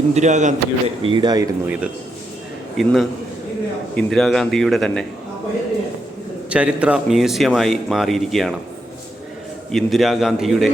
ഇന്ദിരാഗാന്ധിയുടെ വീടായിരുന്നു ഇത്. ഇന്ന് ഇന്ദിരാഗാന്ധിയുടെ തന്നെ ചരിത്ര മ്യൂസിയമായി മാറിയിരിക്കുകയാണ്. ഇന്ദിരാഗാന്ധിയുടെ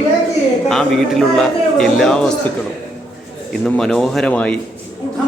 ആ വീട്ടിലുള്ള എല്ലാ വസ്തുക്കളും ഇന്നും മനോഹരമായി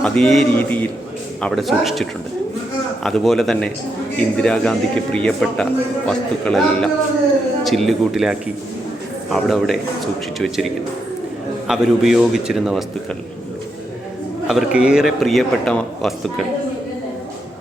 അതേ രീതിയിൽ അവിടെ സൂക്ഷിച്ചിട്ടുണ്ട്. അതുപോലെ തന്നെ ഇന്ദിരാഗാന്ധിക്ക് പ്രിയപ്പെട്ട വസ്തുക്കളെല്ലാം ചില്ലുകൂട്ടിലാക്കി അവിടെ അവിടെ സൂക്ഷിച്ചു വച്ചിരിക്കുന്നു. അവരുപയോഗിച്ചിരുന്ന വസ്തുക്കൾ അവർക്കേറെ പ്രിയപ്പെട്ട വസ്തുക്കൾ.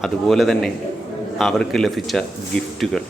അതുപോലെ തന്നെ അവർക്ക് ലഭിച്ച ഗിഫ്റ്റുകൾ.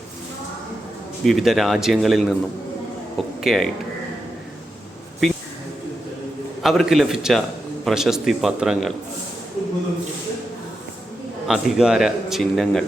വിവിധ രാജ്യങ്ങളിൽ നിന്നും ഒക്കെയായിട്ട്. പിന്നെ അവർക്ക് ലഭിച്ച പ്രശസ്തി പത്രങ്ങൾ. അധികാര ചിഹ്നങ്ങൾ.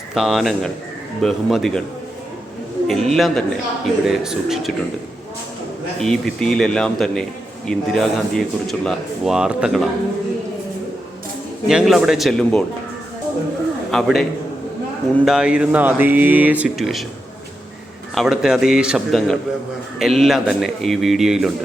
സ്ഥാനങ്ങൾ ബഹുമതികൾ. എല്ലാം തന്നെ ഇവിടെ സൂക്ഷിച്ചിട്ടുണ്ട്. ഈ ഭിത്തിയിലെല്ലാം തന്നെ ഇന്ദിരാഗാന്ധിയെക്കുറിച്ചുള്ള വാർത്തകളാണ്. ഞങ്ങൾ അവിടെ ചെല്ലുമ്പോൾ അവിടെ ഉണ്ടായിരുന്ന അതേ സിറ്റുവേഷൻ അവിടുത്തെ അതേ ശബ്ദങ്ങൾ എല്ലാം തന്നെ ഈ വീഡിയോയിലുണ്ട്.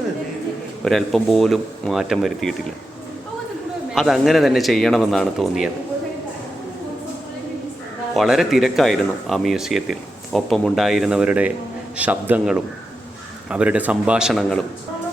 ഒരല്പം പോലും മാറ്റം വരുത്തിയിട്ടില്ല. അതങ്ങനെ തന്നെ ചെയ്യണമെന്നാണ് തോന്നിയത്. വളരെ തിരക്കായിരുന്നു ആ മ്യൂസിയത്തിൽ. ഒപ്പമുണ്ടായിരുന്നവരുടെ ശബ്ദങ്ങളും അവരുടെ സംഭാഷണങ്ങളും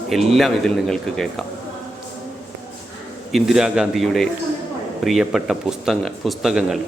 എല്ലാം ഇതിൽ നിങ്ങൾക്ക് കേൾക്കാം. ഇന്ദിരാഗാന്ധിയുടെ പ്രിയപ്പെട്ട പുസ്തകങ്ങൾ പുസ്തകങ്ങൾ.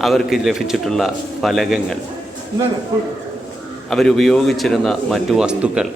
അവർക്ക് ലഭിച്ചിട്ടുള്ള ഫലകങ്ങൾ. അവരുപയോഗിച്ചിരുന്ന മറ്റു വസ്തുക്കൾ.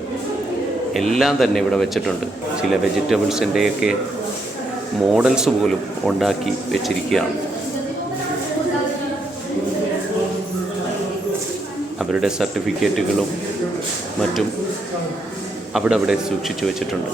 എല്ലാം തന്നെ ഇവിടെ വെച്ചിട്ടുണ്ട്. ചില വെജിറ്റബിൾസിന്റെയൊക്കെ മോഡൽസ് പോലും ഉണ്ടാക്കി വെച്ചിരിക്കുകയാണ്. അവരുടെ സർട്ടിഫിക്കറ്റുകളും മറ്റും അവിടെ അവിടെ സൂക്ഷിച്ചു വെച്ചിട്ടുണ്ട്.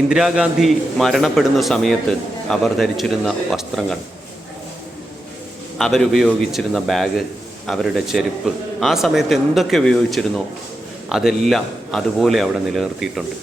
ഇന്ദിരാഗാന്ധി മരണപ്പെടുന്ന സമയത്ത് അവർ ധരിച്ചിരുന്ന വസ്ത്രങ്ങൾ അവരുപയോഗിച്ചിരുന്ന ബാഗ് അവരുടെ ചെരുപ്പ് ആ സമയത്ത് എന്തൊക്കെ ഉപയോഗിച്ചിരുന്നോ അതെല്ലാം അതുപോലെ അവിടെ നിലനിർത്തിയിട്ടുണ്ട്.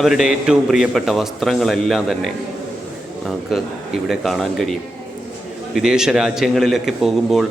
അവരുടെ ഏറ്റവും പ്രിയപ്പെട്ട വസ്ത്രങ്ങളെല്ലാം തന്നെ നമുക്ക് ഇവിടെ കാണാൻ കഴിയും. വിദേശ രാജ്യങ്ങളിലൊക്കെ പോകുമ്പോൾ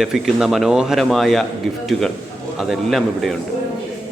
ലഭിക്കുന്ന മനോഹരമായ ഗിഫ്റ്റുകൾ അതെല്ലാം ഇവിടെയുണ്ട്.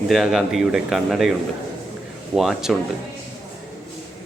ഇന്ദിരാഗാന്ധിയുടെ കണ്ണടയുണ്ട്. വാച്ചുണ്ട്.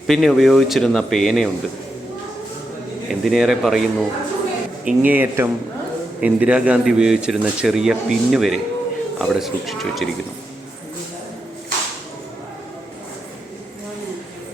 പിന്നെ ഉപയോഗിച്ചിരുന്ന പേനയുണ്ട്. എന്തിനേറെ പറയുന്നു? ഇങ്ങേയറ്റം ഇന്ദിരാഗാന്ധി ഉപയോഗിച്ചിരുന്ന ചെറിയ പിന്ന് വരെ അവിടെ സൂക്ഷിച്ചു വച്ചിരിക്കുന്നു.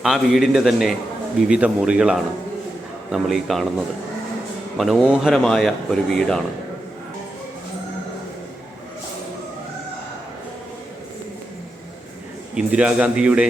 ആ വീടിന്റെ തന്നെ വിവിധ മുറികളാണ് നമ്മൾ ഈ കാണുന്നത്. മനോഹരമായ ഒരു വീടാണ്. ഇന്ദിരാഗാന്ധിയുടെ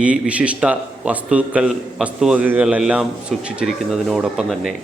ഈ വിശിഷ്ട വസ്തുക്കൾ വസ്തുവകകളെല്ലാം സൂക്ഷിച്ചിരിക്കുന്നതിനോടൊപ്പം തന്നെ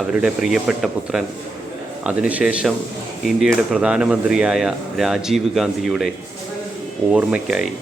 അവരുടെ പ്രിയപ്പെട്ട പുത്രൻ അതിനുശേഷം ഇന്ത്യയുടെ പ്രധാനമന്ത്രിയായ രാജീവ് ഗാന്ധിയുടെ ഓർമ്മയ്ക്കായി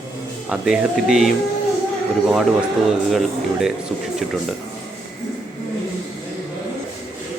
അദ്ദേഹത്തിന്റെയും ഒരുപാട് വസ്തുവകകൾ ഇവിടെ സൂക്ഷിച്ചിട്ടുണ്ട്.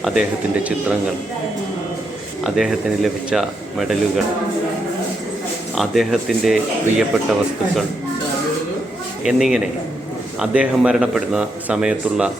അദ്ദേഹത്തിന്റെ ചിത്രങ്ങൾ അദ്ദേഹത്തിന് ലഭിച്ച മെഡലുകൾ അദ്ദേഹത്തിന്റെ പ്രിയപ്പെട്ട വസ്തുക്കൾ. എന്നിങ്ങനെ അദ്ദേഹം മരണപ്പെടുന്ന സമയത്തുള്ള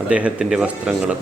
അദ്ദേഹത്തിന്റെ വസ്ത്രങ്ങളും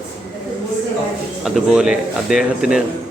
അതുപോലെ അദ്ദേഹത്തിന്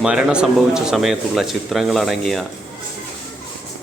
മരണം സംഭവിച്ച സമയത്തുള്ള ചിത്രങ്ങളടങ്ങിയ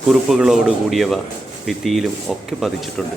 കുറിപ്പുകളോട് കൂടിയവ ഭിത്തിയിലും ഒക്കെ പതിച്ചിട്ടുണ്ട്.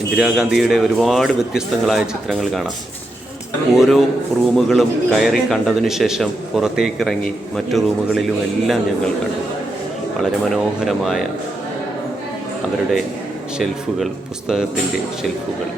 ഇന്ദിരാഗാന്ധിയുടെ ഒരുപാട് വ്യത്യസ്തങ്ങളായ ചിത്രങ്ങൾ കാണാം. ഓരോ റൂമുകളും കയറി കണ്ടതിനു ശേഷം പുറത്തേക്കിറങ്ങി മറ്റു റൂമുകളിലും എല്ലാം ഞങ്ങൾ കണ്ടു. വളരെ മനോഹരമായ അവരുടെ ഷെൽഫുകൾ പുസ്തകത്തിന്റെ ഷെൽഫുകൾ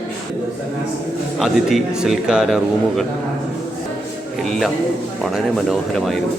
അതിഥി സൽക്കാര റൂമുകൾ എല്ലാം വളരെ മനോഹരമായിരുന്നു.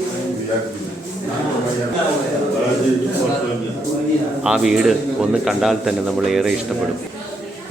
ആ വീട് ഒന്ന് കണ്ടാൽ തന്നെ നമ്മൾ ഏറെ ഇഷ്ടപ്പെടും.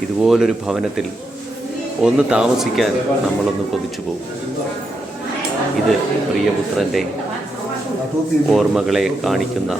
ഇതുപോലൊരു ഭവനത്തിൽ ഒന്ന് താമസിക്കാൻ നമ്മളൊന്ന് കൊതിച്ചു പോകും ഇത് പ്രിയപുത്രന്റെ ഓർമ്മകളെ കാണിക്കുന്ന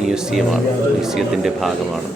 മ്യൂസിയമാണ് മ്യൂസിയത്തിന്റെ ഭാഗമാണ്.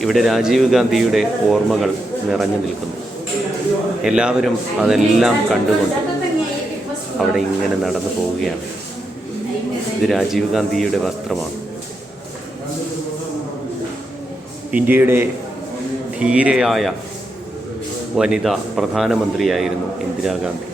ഇവിടെ രാജീവ് ഗാന്ധിയുടെ ഓർമ്മകൾ നിറഞ്ഞു നിൽക്കുന്നു. എല്ലാവരും അതെല്ലാം കണ്ടുകൊണ്ട് അവിടെ ഇങ്ങനെ നടന്നു പോവുകയാണ്. ഇത് രാജീവ് ഗാന്ധിയുടെ വസ്ത്രമാണ്. ഇന്ത്യയുടെ ധീരയായ വനിതാ പ്രധാനമന്ത്രിയായിരുന്നു ഇന്ദിരാഗാന്ധി.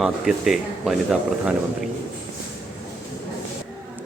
ആദ്യത്തെ വനിതാ പ്രധാനമന്ത്രി.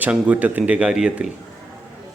ചങ്കൂറ്റത്തിന്റെ കാര്യത്തിൽ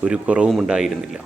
ഒരു കുറവുമുണ്ടായിരുന്നില്ല.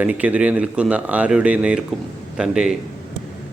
തനിക്കെതിരെ നിൽക്കുന്ന ആരുടെ നേർക്കും തന്റെ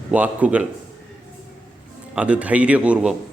വാക്കുകൾ അത് ധൈര്യപൂർവം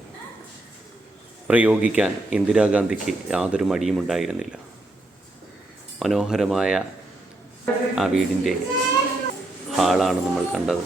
പ്രയോഗിക്കാൻ ഇന്ദിരാഗാന്ധിക്ക് യാതൊരു മടിയുമുണ്ടായിരുന്നില്ല. മനോഹരമായ ആ വീടിന്റെ ഹാളാണ് നമ്മൾ കണ്ടത്.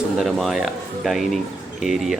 സുന്ദരമായ ഡൈനിങ് ഏരിയ.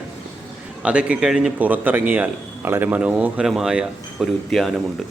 അതൊക്കെ കഴിഞ്ഞ് പുറത്തിറങ്ങിയാൽ വളരെ മനോഹരമായ ഒരു ഉദ്യാനമുണ്ട്.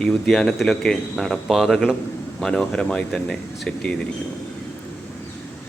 ഈ ഉദ്യാനത്തിലൊക്കെ നടപ്പാതകളും മനോഹരമായി തന്നെ സെറ്റ് ചെയ്തിരിക്കുന്നു.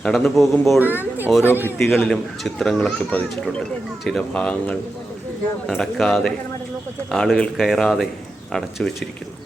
നടന്നു പോകുമ്പോൾ ഓരോ ഭിത്തികളിലും ചിത്രങ്ങളൊക്കെ പതിച്ചിട്ടുണ്ട്. ചില ഭാഗങ്ങൾ നടക്കാതെ ആളുകൾ കയറാതെ അടച്ചു വച്ചിരിക്കുന്നു.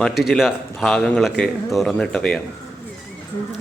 മറ്റു ചില ഭാഗങ്ങളൊക്കെ തുറന്നിട്ടവയാണ്.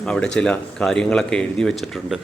അവിടെ ചില കാര്യങ്ങളൊക്കെ എഴുതി വച്ചിട്ടുണ്ട്.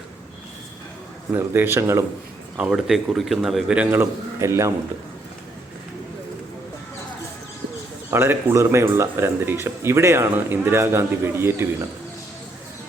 നിർദ്ദേശങ്ങളും അവിടുത്തെ കുറിക്കുന്ന വിവരങ്ങളും എല്ലാമുണ്ട്. വളരെ കുളിർമയുള്ള ഒരു അന്തരീക്ഷം ഇവിടെയാണ് ഇന്ദിരാഗാന്ധി വെടിയേറ്റ് വീണത്.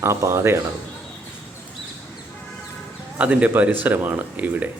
ആ പാതയാണത്. അതിന്റെ പരിസരമാണ് ഇവിടെ.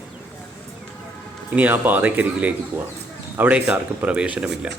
ഇനി ആ പാതയ്ക്കരികിലേക്ക് പോവാം. അവിടേക്ക് ആർക്കും പ്രവേശനമില്ല.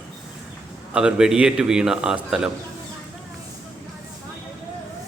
അവർ വെടിയേറ്റ് വീണ ആ സ്ഥലം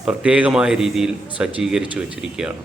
പ്രത്യേകമായ രീതിയിൽ സജ്ജീകരിച്ചു വച്ചിരിക്കുകയാണ്.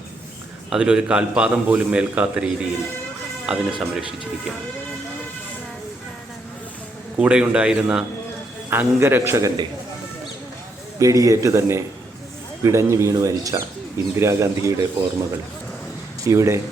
അതിലൊരു കാൽപാദം പോലും മേൽക്കാത്ത രീതിയിൽ അതിനെ സംരക്ഷിച്ചിരിക്കുകയാണ്. കൂടെയുണ്ടായിരുന്ന അംഗരക്ഷകന്റെ വെടിയേറ്റ് തന്നെ പിടഞ്ഞു വീണു മരിച്ച ഇന്ദിരാഗാന്ധിയുടെ ഓർമ്മകൾ ഇവിടെ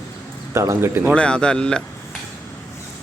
തളം കെട്ടി. അതല്ല.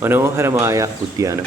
മനോഹരമായ ഉദ്യാനം.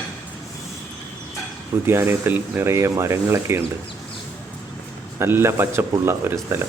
ഉദ്യാനത്തിൽ നിറയെ മരങ്ങളൊക്കെ ഉണ്ട് നല്ല പച്ചപ്പുള്ള ഒരു സ്ഥലം.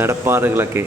നടപ്പാതകളൊക്കെ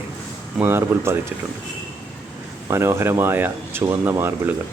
മാർബിൾ പതിച്ചിട്ടുണ്ട്. മനോഹരമായ ചുവന്ന മാർബിളുകൾ.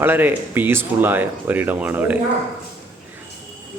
വളരെ പീസ്ഫുള്ളായ ഒരിടമാണ് അവിടെ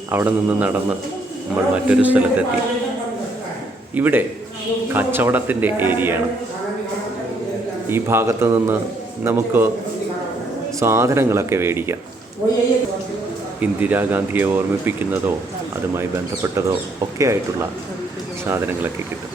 അവിടെ നിന്ന് നടന്ന് നമ്മൾ മറ്റൊരു സ്ഥലത്തെത്തി. ഇവിടെ കച്ചവടത്തിന്റെ ഏരിയയാണ്. ഈ ഭാഗത്ത് നിന്ന് നമുക്ക് സാധനങ്ങളൊക്കെ മേടിക്കാം. ഇന്ദിരാഗാന്ധിയെ ഓർമ്മിപ്പിക്കുന്നതോ അതുമായി ബന്ധപ്പെട്ടതോ ഒക്കെ ആയിട്ടുള്ള സാധനങ്ങളൊക്കെ കിട്ടും.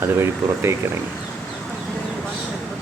അതുവഴി പുറത്തേക്ക് ഇറങ്ങി.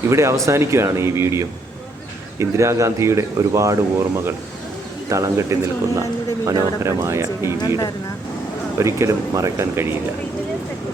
ഇവിടെ അവസാനിക്കുകയാണ് ഈ വീഡിയോ. ഇന്ദിരാഗാന്ധിയുടെ ഒരുപാട് ഓർമ്മകൾ തളം കെട്ടി നിൽക്കുന്ന മനോഹരമായ ഈ വീട്. ഒരിക്കലും മറക്കാൻ കഴിയില്ല.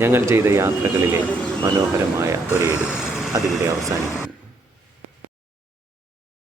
ഞങ്ങൾ ചെയ്ത യാത്രകളിലെ മനോഹരമായ ഒരേട്. അതിവിടെ അവസാനിക്കും.